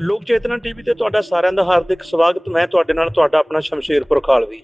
ਲੋਕ ਚੇਤਨਾ ਟੀਵੀ ਤੇ ਤੁਹਾਡਾ ਸਾਰਿਆਂ ਦਾ ਹਾਰਦਿਕ ਸਵਾਗਤ। ਮੈਂ ਤੁਹਾਡੇ ਨਾਲ ਤੁਹਾਡਾ ਆਪਣਾ ਸ਼ਮਸ਼ੀਰਪੁਰ ਖਾਲਵੀ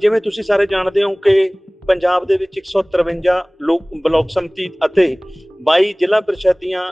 ਜਿਵੇਂ ਤੁਸੀਂ ਸਾਰੇ ਜਾਣਦੇ ਹੋ ਕਿ ਪੰਜਾਬ ਦੇ ਵਿੱਚ 153 ਲੋਕ ਬਲਾਕ ਸੰਮਤੀ ਅਤੇ 22 ਜ਼ਿਲ੍ਹਾ ਪ੍ਰੀਸ਼ਦ ਦੀਆਂ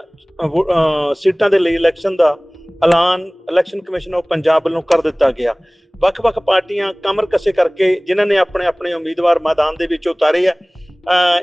ਸੀਟਾਂ ਦੇ ਲਈ ਇਲੈਕਸ਼ਨ ਦਾ ਐਲਾਨ, ਇਲੈਕਸ਼ਨ ਕਮਿਸ਼ਨ ਆਫ ਪੰਜਾਬ ਵੱਲੋਂ ਕਰ ਦਿੱਤਾ ਗਿਆ। ਵੱਖ-ਵੱਖ ਪਾਰਟੀਆਂ ਕਮਰ ਕਸੇ ਕਰਕੇ ਜਿਨ੍ਹਾਂ ਨੇ ਆਪਣੇ ਆਪਣੇ ਉਮੀਦਵਾਰ ਮੈਦਾਨ ਦੇ ਵਿੱਚ ਉਤਾਰੇ ਆ।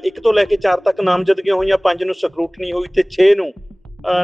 ਇੱਕ ਤੋਂ ਲੈ ਕੇ ਚਾਰ ਤੱਕ ਨਾਮਜ਼ਦਗੀਆਂ ਹੋਈਆਂ, ਪੰਜ ਨੂੰ ਸਕਰੂਟਨੀ ਹੋਈ ਤੇ 6 ਨੂੰ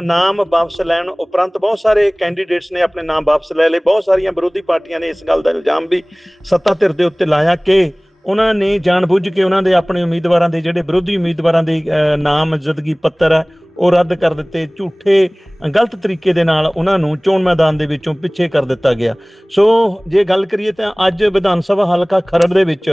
ਨਾਮ ਵਾਪਸ ਲੈਣ ਉਪਰੰਤ ਬਹੁਤ ਸਾਰੇ ਕੈਂਡੀਡੇਟਸ ਨੇ ਆਪਣੇ ਨਾਮ ਵਾਪਸ ਲੈ ਲਏ। ਬਹੁਤ ਸਾਰੀਆਂ ਵਿਰੋਧੀ ਪਾਰਟੀਆਂ ਨੇ ਇਸ ਗੱਲ ਦਾ ਇਲਜ਼ਾਮ ਵੀ ਸੱਤਾ ਧਿਰ ਦੇ ਉੱਤੇ ਲਾਇਆ ਕਿ ਉਹਨਾਂ ਨੇ ਜਾਣਬੁੱਝ ਕੇ ਉਹਨਾਂ ਦੇ ਆਪਣੇ ਉਮੀਦਵਾਰਾਂ ਦੇ ਜਿਹੜੇ ਵਿਰੋਧੀ ਉਮੀਦਵਾਰਾਂ ਦੇ ਨਾਮਜ਼ਦਗੀ ਪੱਤਰ ਹੈ ਉਹ ਰੱਦ ਕਰ ਦਿੱਤੇ। ਝੂਠੇ, ਗਲਤ ਤਰੀਕੇ ਦੇ ਨਾਲ ਉਹਨਾਂ ਨੂੰ ਚੋਣ ਮੈਦਾਨ ਦੇ ਵਿੱਚੋਂ ਪਿੱਛੇ ਕਰ ਦਿੱਤਾ ਗਿਆ। ਸੋ ਜੇ ਗੱਲ ਕਰੀਏ ਤਾਂ ਅੱਜ ਵਿਧਾਨ ਸਭਾ ਹਲਕਾ ਖਰੜ ਦੇ ਵਿੱਚ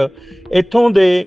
ਇੱਥੋਂ ਦੇ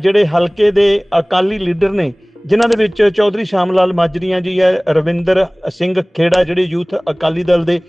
ਜਿਹੜੇ ਹਲਕੇ ਦੇ ਅਕਾਲੀ ਲੀਡਰ ਨੇ ਜਿਨ੍ਹਾਂ ਦੇ ਵਿੱਚ ਚੌਧਰੀ ਸ਼ਾਮ ਲਾਲ ਮਾਜਰੀਆਂ ਜੀ ਹੈ, ਰਵਿੰਦਰ ਸਿੰਘ ਖੇੜਾ ਜਿਹੜੇ ਯੂਥ ਅਕਾਲੀ ਦਲ ਦੇ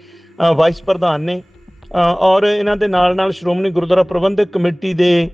ਵਾਈਸ ਪ੍ਰਧਾਨ ਨੇ। ਔਰ ਇਹਨਾਂ ਦੇ ਨਾਲ ਨਾਲ ਸ਼੍ਰੋਮਣੀ ਗੁਰਦੁਆਰਾ ਪ੍ਰਬੰਧਕ ਕਮੇਟੀ ਦੇ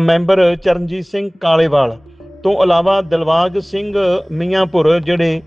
ਮੈਂਬਰ ਚਰਨਜੀਤ ਸਿੰਘ ਕਾਲੇਵਾਲ। ਤੋਂ ਇਲਾਵਾ ਦਿਲਵਾਗ ਸਿੰਘ ਮੀਆਂਪੁਰ ਜਿਹੜੇ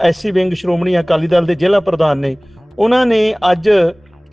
ਐਸਸੀ ਵਿੰਗ ਸ਼੍ਰੋਮਣੀ ਅਕਾਲੀ ਦਲ ਦੇ ਜ਼ਿਲ੍ਹਾ ਪ੍ਰਧਾਨ ਨੇ, ਉਹਨਾਂ ਨੇ ਅੱਜ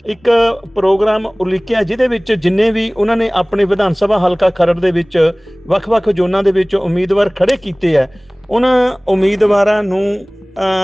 ਇੱਕ ਪ੍ਰੋਗਰਾਮ ਉਲੀਕਿਆ ਜਿਹਦੇ ਵਿੱਚ ਜਿੰਨੇ ਵੀ ਉਹਨਾਂ ਨੇ ਆਪਣੇ ਵਿਧਾਨ ਸਭਾ ਹਲਕਾ ਖਰੜ ਦੇ ਵਿੱਚ ਵੱਖ-ਵੱਖ ਜ਼ੋਨਾਂ ਦੇ ਵਿੱਚ ਉਮੀਦਵਾਰ ਖੜੇ ਕੀਤੇ ਆ ਉਹਨਾਂ ਉਮੀਦਵਾਰਾਂ ਨੂੰ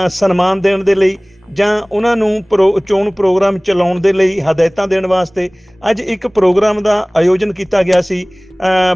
ਸਨਮਾਨ ਦੇਣ ਦੇ ਲਈ ਜਾਂ ਉਹਨਾਂ ਨੂੰ ਪ੍ਰੋ- ਚੋਣ ਪ੍ਰੋਗਰਾਮ ਚਲਾਉਣ ਦੇ ਲਈ ਹਦਾਇਤਾਂ ਦੇਣ ਵਾਸਤੇ ਅੱਜ ਇੱਕ ਪ੍ਰੋਗਰਾਮ ਦਾ ਆਯੋਜਨ ਕੀਤਾ ਗਿਆ ਸੀ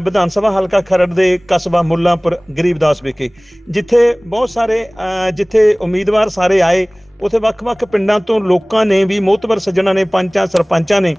ਵਿਧਾਨ ਸਭਾ ਹਲਕਾ ਖਰੜ ਦੇ ਕਸਬਾ ਮੁੱਲਾਂਪੁਰ, ਗਰੀਬਦਾਸ ਵਿਖੇ, ਜਿੱਥੇ ਬਹੁਤ ਸਾਰੇ ਜਿੱਥੇ ਉਮੀਦਵਾਰ ਸਾਰੇ ਆਏ, ਉਥੇ ਵੱਖ-ਵੱਖ ਪਿੰਡਾਂ ਤੋਂ ਲੋਕਾਂ ਨੇ ਵੀ ਮੋਤਬਰ ਸੱਜਣਾ ਨੇ, ਪੰਚਾਂ, ਸਰਪੰਚਾਂ ਨੇ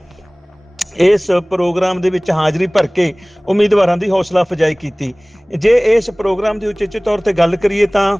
ਇਸ ਪ੍ਰੋਗਰਾਮ ਦੇ ਵਿੱਚ ਹਾਜ਼ਰੀ ਭਰ ਕੇ ਉਮੀਦਵਾਰਾਂ ਦੀ ਹੌਸਲਾ ਅਫਜ਼ਾਈ ਕੀਤੀ। ਜੇ ਇਸ ਪ੍ਰੋਗਰਾਮ ਦੀ ਉਚੇਚੇ ਤੌਰ ਤੇ ਗੱਲ ਕਰੀਏ ਤਾਂ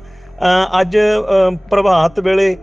ਅੱਜ ਪ੍ਰਭਾਤ ਵੇਲੇ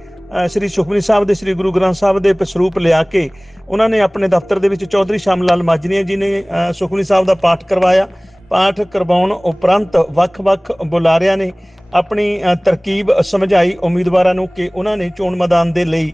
ਸ੍ਰੀ ਸੁਖਮਨੀ ਸਾਹਿਬ ਦੇ ਸ੍ਰੀ ਗੁਰੂ ਗ੍ਰੰਥ ਸਾਹਿਬ ਦੇ ਸਰੂਪ ਲਿਆ ਕੇ ਉਹਨਾਂ ਨੇ ਆਪਣੇ ਦਫ਼ਤਰ ਦੇ ਵਿੱਚ ਚੌਧਰੀ ਸ਼ਾਮ ਲਾਲ ਮਾਜਨੀਆ ਜੀ ਨੇ ਸੁਖਮਨੀ ਸਾਹਿਬ ਦਾ ਪਾਠ ਕਰਵਾਇਆ। ਪਾਠ ਕਰਵਾਉਣ ਉਪਰੰਤ ਵੱਖ-ਵੱਖ ਬੁਲਾਰਿਆਂ ਨੇ ਆਪਣੀ ਤਰਕੀਬ ਸਮਝਾਈ ਉਮੀਦਵਾਰਾਂ ਨੂੰ ਕਿ ਉਹਨਾਂ ਨੇ ਚੋਣ ਮੈਦਾਨ ਦੇ ਲਈ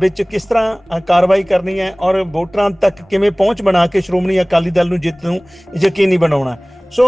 ਵਿੱਚ ਕਿਸ ਤਰ੍ਹਾਂ ਕਾਰਵਾਈ ਕਰਨੀ ਹੈ ਔਰ ਵੋਟਰਾਂ ਤੱਕ ਕਿਵੇਂ ਪਹੁੰਚ ਬਣਾ ਕੇ ਸ਼੍ਰੋਮਣੀ ਅਕਾਲੀ ਦਲ ਨੂੰ ਜਿੱਤ ਨੂੰ ਯਕੀਨੀ ਬਣਾਉਣਾ ਸੋ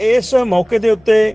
ਇਸ ਮੌਕੇ ਦੇ ਉੱਤੇ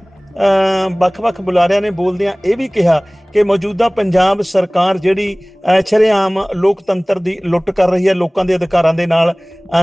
ਵੱਖ-ਵੱਖ ਬੁਲਾਰਿਆਂ ਨੇ ਬੋਲਦਿਆਂ ਇਹ ਵੀ ਕਿਹਾ ਕਿ ਮੌਜੂਦਾ ਪੰਜਾਬ ਸਰਕਾਰ ਜਿਹੜੀ ਅ, ਸ਼ਰੇਆਮ ਲੋਕਤੰਤਰ ਦੀ ਲੁੱਟ ਕਰ ਰਹੀ ਹੈ ਲੋਕਾਂ ਦੇ ਅਧਿਕਾਰਾਂ ਦੇ ਨਾਲ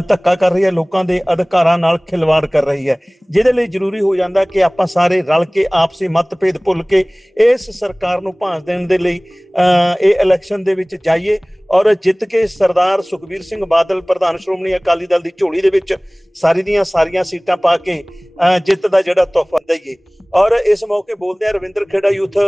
ਧੱਕਾ ਕਰ ਰਹੀ ਹੈ ਲੋਕਾਂ ਦੇ ਅਧਿਕਾਰਾਂ ਨਾਲ ਖਿਲਵਾੜ ਕਰ ਰਹੀ ਹੈ। ਜਿਹਦੇ ਲਈ ਜ਼ਰੂਰੀ ਹੋ ਜਾਂਦਾ ਕਿ ਆਪਾਂ ਸਾਰੇ ਰਲ ਕੇ ਆਪਸੀ ਮਤਭੇਦ ਭੁੱਲ ਕੇ ਇਸ ਸਰਕਾਰ ਨੂੰ ਭਾਂਜ ਦੇਣ ਦੇ ਲਈ ਅ, ਇਹ ਇਲੈਕਸ਼ਨ ਦੇ ਵਿੱਚ ਜਾਈਏ ਔਰ ਜਿੱਤ ਕੇ ਸਰਦਾਰ ਸੁਖਬੀਰ ਸਿੰਘ ਬਾਦਲ ਪ੍ਰਧਾਨ ਸ਼੍ਰੋਮਣੀ ਅਕਾਲੀ ਦਲ ਦੀ ਝੋਲੀ ਦੇ ਵਿੱਚ ਸਾਰੀ ਦੀਆਂ ਸਾਰੀਆਂ ਸੀਟਾਂ ਪਾ ਕੇ ਅ, ਜਿੱਤ ਦਾ ਜਿਹੜਾ ਤੋਹਫਾ ਦਈਏ। ਔਰ ਇਸ ਮੌਕੇ ਬੋਲਦੇ ਆ ਰਵਿੰਦਰ ਖੇੜਾ ਯੂਥ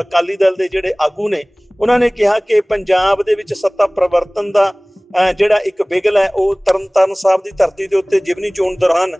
ਅਕਾਲੀ ਦਲ ਦੇ ਜਿਹੜੇ ਆਗੂ ਨੇ, ਉਹਨਾਂ ਨੇ ਕਿਹਾ ਕਿ ਪੰਜਾਬ ਦੇ ਵਿੱਚ ਸੱਤਾ ਪਰਿਵਰਤਨ ਦਾ ਜਿਹੜਾ ਇੱਕ ਬਿਗਲ ਹੈ, ਉਹ ਤਰਨਤਾਰਨ ਸਾਹਿਬ ਦੀ ਧਰਤੀ ਦੇ ਉੱਤੇ ਜਿਵਨੀ ਚੋਣ ਦੌਰਾਨ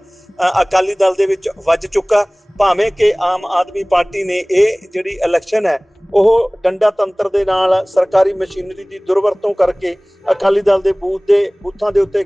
ਅਕਾਲੀ ਦਲ ਦੇ ਵਿੱਚ ਵੱਜ ਚੁੱਕਾ। ਭਾਵੇਂ ਕਿ ਆਮ ਆਦਮੀ ਪਾਰਟੀ ਨੇ ਇਹ ਜਿਹੜੀ ਇਲੈਕਸ਼ਨ ਹੈ, ਉਹ ਡੰਡਾ ਤੰਤਰ ਦੇ ਨਾਲ ਸਰਕਾਰੀ ਮਸ਼ੀਨਰੀ ਦੀ ਦੁਰਵਰਤੋਂ ਕਰਕੇ ਅਕਾਲੀ ਦਲ ਦੇ ਬੂਥ ਦੇ, ਬੂਥਾਂ ਦੇ ਉੱਤੇ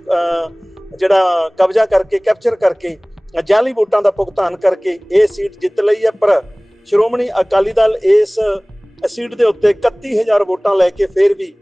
ਜਿਹੜਾ ਕਬਜ਼ਾ ਕਰਕੇ, ਕੈਪਚਰ ਕਰਕੇ ਜਾਲੀ ਵੋਟਾਂ ਦਾ ਭੁਗਤਾਨ ਕਰਕੇ ਇਹ ਸੀਟ ਜਿੱਤ ਲਈ ਹੈ ਪਰ ਸ਼੍ਰੋਮਣੀ ਅਕਾਲੀ ਦਲ ਇਸ ਸੀਟ ਦੇ ਉੱਤੇ 31000 ਵੋਟਾਂ ਲੈ ਕੇ ਫੇਰ ਵੀ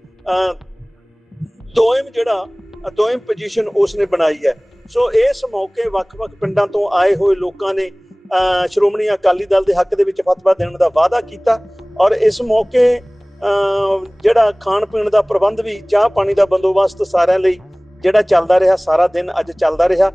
ਦੋਇਮ ਜਿਹੜਾ ਦੋਇਮ ਪੋਜੀਸ਼ਨ ਉਸਨੇ ਬਣਾਈ ਹੈ। ਸੋ ਇਸ ਮੌਕੇ ਵੱਖ-ਵੱਖ ਪਿੰਡਾਂ ਤੋਂ ਆਏ ਹੋਏ ਲੋਕਾਂ ਨੇ ਅ, ਸ਼੍ਰੋਮਣੀ ਅਕਾਲੀ ਦਲ ਦੇ ਹੱਕ ਦੇ ਵਿੱਚ ਫਤਵਾ ਦੇਣ ਦਾ ਵਾਅਦਾ ਕੀਤਾ ਔਰ ਇਸ ਮੌਕੇ ਅ, ਜਿਹੜਾ ਖਾਣ ਪੀਣ ਦਾ ਪ੍ਰਬੰਧ ਵੀ ਚਾਹ ਪਾਣੀ ਦਾ ਬੰਦੋਬਸਤ ਸਾਰਿਆਂ ਲਈ ਜਿਹੜਾ ਚੱਲਦਾ ਰਿਹਾ ਸਾਰਾ ਦਿਨ ਅੱਜ ਚੱਲਦਾ ਰਿਹਾ।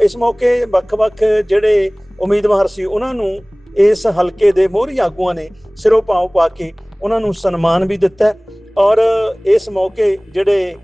ਇਸ ਮੌਕੇ ਵੱਖ-ਵੱਖ ਜਿਹੜੇ ਉਮੀਦਵਾਰ ਸੀ, ਉਹਨਾਂ ਨੂੰ ਇਸ ਹਲਕੇ ਦੇ ਮੋਹਰੀ ਆਗੂਆਂ ਨੇ ਸਿਰੋਂ ਪਾਉ ਪਾ ਕੇ ਉਹਨਾਂ ਨੂੰ ਸਨਮਾਨ ਵੀ ਦਿੱਤਾ ਔਰ ਇਸ ਮੌਕੇ ਜਿਹੜੇ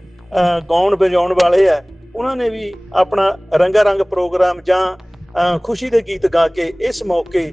ਗਾਉਣ ਵਜਾਉਣ ਵਾਲੇ ਆ ਉਹਨਾਂ ਨੇ ਵੀ ਆਪਣਾ ਰੰਗਾ ਰੰਗ ਪ੍ਰੋਗਰਾਮ ਜਾਂ ਖੁਸ਼ੀ ਦੇ ਗੀਤ ਗਾ ਕੇ ਇਸ ਮੌਕੇ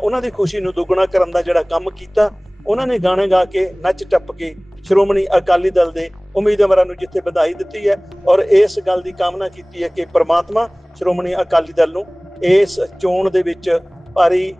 ਉਹਨਾਂ ਦੀ ਖੁਸ਼ੀ ਨੂੰ ਦੁੱਗਣਾ ਕਰਨ ਦਾ ਜਿਹੜਾ ਕੰਮ ਕੀਤਾ, ਉਹਨਾਂ ਨੇ ਗਾਣੇ ਗਾ ਕੇ ਨੱਚ ਟੱਪ ਕੇ ਸ਼੍ਰੋਮਣੀ ਅਕਾਲੀ ਦਲ ਦੇ ਉਮੀਦਵਾਰਾਂ ਨੂੰ ਜਿੱਥੇ ਵਧਾਈ ਦਿੱਤੀ ਹੈ ਔਰ ਇਸ ਗੱਲ ਦੀ ਕਾਮਨਾ ਕੀਤੀ ਹੈ ਕਿ ਪ੍ਰਮਾਤਮਾ ਸ਼੍ਰੋਮਣੀ ਅਕਾਲੀ ਦਲ ਨੂੰ ਇਸ ਚੋਣ ਦੇ ਵਿੱਚ ਭਾਰੀ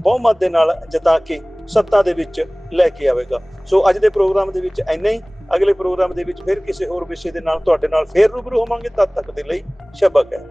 ਬਹੁਮਤ ਦੇ ਨਾਲ ਜਿਤਾ ਕੇ ਸੱਤਾ ਦੇ ਵਿੱਚ ਲੈ ਕੇ ਆਵੇਗਾ। ਸੋ ਅੱਜ ਦੇ ਪ੍ਰੋਗਰਾਮ ਦੇ ਵਿੱਚ ਇੰਨਾ ਹੀ। ਅਗਲੇ ਪ੍ਰੋਗਰਾਮ ਦੇ ਵਿੱਚ ਫਿਰ ਕਿਸੇ ਹੋਰ ਵਿਸ਼ੇ ਦੇ ਨਾਲ ਤੁਹਾਡੇ ਨਾਲ ਫੇਰ ਰੂਬਰੂ ਹੋਵਾਂਗੇ। ਤਦ ਤੱਕ ਦੇ ਲਈ ਸ਼ਬਕ ਹੈ।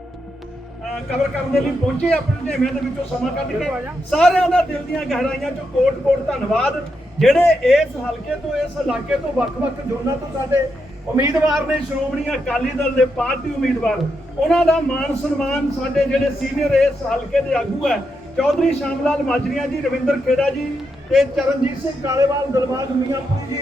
ਕਵਰ ਕਰਨ ਦੇ ਲਈ ਪਹੁੰਚੇ ਆਪਣੇ ਝੇਮਿਆਂ ਦੇ ਵਿੱਚੋਂ ਸਮਾਂ ਕੱਢ ਕੇ। ਸਾਰਿਆਂ ਦਾ ਦਿਲ ਦੀਆਂ ਗਹਿਰਾਈਆਂ ਚੋਂ ਕੋਟ-ਕੋਟ ਧੰਨਵਾਦ। ਜਿਹੜੇ ਇਸ ਹਲਕੇ ਤੋਂ, ਇਸ ਇਲਾਕੇ ਤੋਂ ਵੱਖ-ਵੱਖ ਜ਼ੋਨਾਂ ਤੋਂ ਸਾਡੇ ਉਮੀਦਵਾਰ ਨੇ, ਸ਼੍ਰੋਮਣੀ ਅਕਾਲੀ ਦਲ ਦੇ ਪਾਰਟੀ ਉਮੀਦਵਾਰ, ਉਹਨਾਂ ਦਾ ਮਾਨ ਸਨਮਾਨ ਸਾਡੇ ਜਿਹੜੇ ਸੀਨੀਅਰ ਇਸ ਹਲਕੇ ਦੇ ਆਗੂ ਹੈ ਚੌਧਰੀ ਸ਼ਾਮਲਾਲ ਮਾਜਰੀਆ ਜੀ, ਰਵਿੰਦਰ ਖੇੜਾ ਜੀ ਤੇ ਚਰਨਜੀਤ ਸਿੰਘ ਕਾਲੇਵਾਲ, ਦਿਲਬਾਗ ਮੀਆਂਪੁਰੀ ਜੀ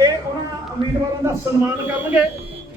ਇਹ ਉਹਨਾਂ ਉਮੀਦਵਾਰਾਂ ਦਾ ਸਨਮਾਨ ਕਰਨਗੇ।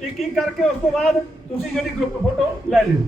ਇੱਕ ਇੱਕ ਕਰਕੇ ਉਸ ਤੋਂ ਬਾਅਦ ਤੁਸੀਂ ਜਿਹੜੀ ਗਰੁੱਪ ਫੋਟੋ ਲੈ ਲਿਓ।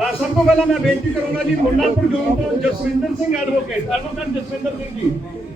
ਅਹ ਸਭ ਤੋਂ ਪਹਿਲਾਂ ਮੈਂ ਬੇਨਤੀ ਕਰੂੰਗਾ ਜੀ ਮੁੰਨਾਪੁਰ ਜੋਨ ਤੋਂ ਜਸਵਿੰਦਰ ਸਿੰਘ ਐਡਵੋਕੇਟ ਐਡਵੋਕੇਟ ਜਸਵਿੰਦਰ ਸਿੰਘ ਜੀ।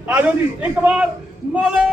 ਆਜੋ ਜੀ, ਇੱਕ ਵਾਰ ਮੋਲੇ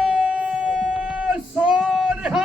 ਸੋਨਿਹਾ।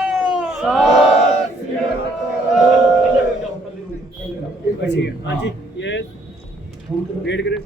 ਹਾਂਜੀ। ਯੈਸ ਵੇਟ ਕਰੇ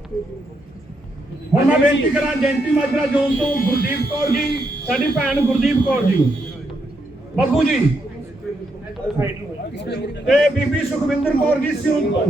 ਹੁਣ ਮੈਂ ਬੇਨਤੀ ਕਰਾਂ ਜੈਂਤੀ ਮਾਜਰਾ ਜੋਨ ਤੋਂ ਗੁਰਦੀਪ ਕੌਰ ਜੀ, ਸਾਡੀ ਭੈਣ ਗੁਰਦੀਪ ਕੌਰ ਜੀ। ਬੱਬੂ ਜੀ ਤੇ ਬੀਬੀ ਸੁਖਵਿੰਦਰ ਕੌਰ ਜੀ ਸਿਉਂ ਤੋਂ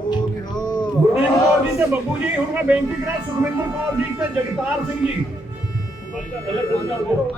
ਗੁਰਦੀਪ ਕੌਰ ਜੀ ਤੇ ਬੱਬੂ ਜੀ, ਹੁਣ ਮੈਂ ਬੇਨਤੀ ਕਰਾਂ ਸੁਖਵਿੰਦਰ ਕੌਰ ਜੀ ਤੇ ਜਗਤਾਰ ਸਿੰਘ ਜੀ। ਥੱਲੇ ਹੋ ਜਾਓ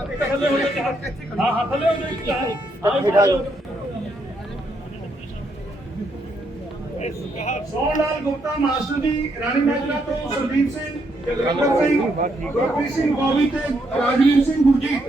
ਹਾਂ ਹਾਂ ਥੱਲੇ ਹੋ ਜਾਓ। ਇੱਕ ਸੋਹਣ ਲਾਲ ਗੁਪਤਾ ਮਾਸਟਰ ਜੀ, ਰਾਣੀ ਮਾਜਰਾ ਤੋਂ ਸਰਦੀਪ ਸਿੰਘ। ਜਗਵਿੰਦਰ ਸਿੰਘ ਗੁਰਪ੍ਰੀਤ ਸਿੰਘ ਬੋਵੀ ਤੇ ਰਾਜਵੀਰ ਸਿੰਘ ਗੁਰਜੀਤ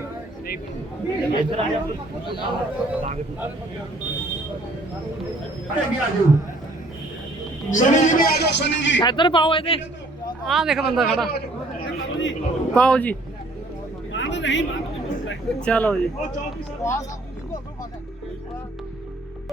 ਅੱਗੇ ਆ ਜਾਓ ਸਨੀ ਜੀ ਵੀ ਆ ਜਾਓ ਸਨੀ ਜੀ ਇੱਧਰ ਪਾਓ ਇਹਦੇ। ਆਹ ਦੇਖ ਬੰਦਾ ਖੜਾ। ਪਾਓ ਜੀ। ਚਲੋ ਜੀ।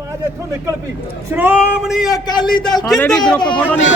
ਆਜ ਇੱਥੋਂ ਨਿਕਲ ਪਈ। ਸ਼੍ਰੋਮਣੀ ਅਕਾਲੀ ਦਲ ਹਲੇ ਵੀ ਗਰੁੱਪ ਫੋਟੋ ਨਹੀਂ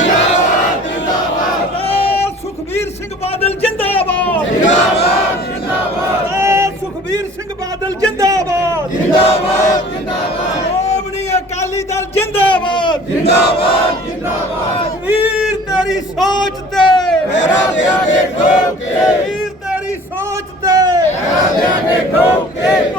ਜਿੰਦਾਬਾਦ ਜਿੰਦਾਬਾਦ। ਵੀਰ ਤੇਰੀ ਸੋਚ ਤੇ। ਮੇਰਾ ਦੇਾਂਗੇ ਠੋਕ ਕੇ। ਵੀਰ ਤੇਰੀ ਸੋਚ ਤੇ। ਮੇਰਾ ਦੇਾਂਗੇ ਠੋਕ ਕੇ।